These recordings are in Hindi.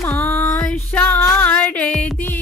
माँ शारदी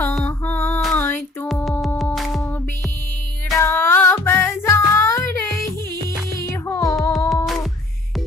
कहाँ तो बीड़ा बजा रही हो?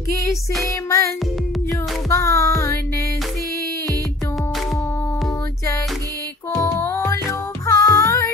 किस मंजुगान से तो जगे को लुभा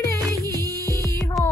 रही हो?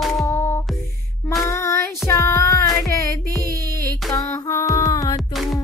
माँ शारदी कहाँ तुम तो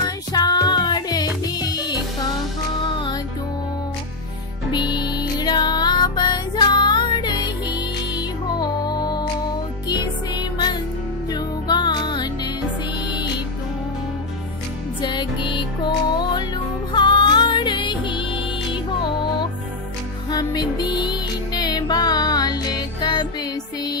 हम दीन बाल कब सी।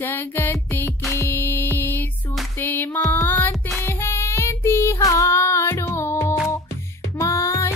जगत के सुते मात हैं तिहाड़ो माँ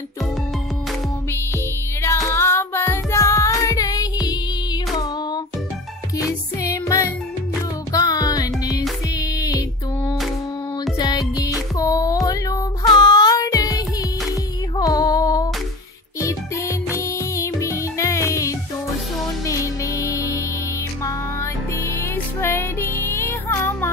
तू? रही हो। किस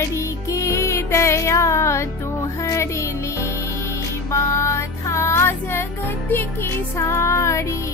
हरि की दया तो तुम्हारे लिए बाधा जगत की साड़ी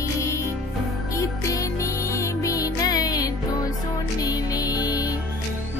इतनी विनय तो सुन ली।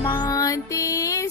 मातेश्वरी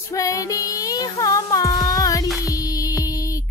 हमारी,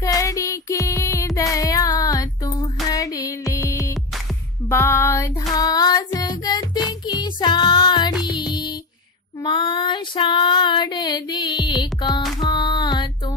करी की दया तो तुम्हारे लिए बाधा जगत की साड़ी माँ दी कहाँ तू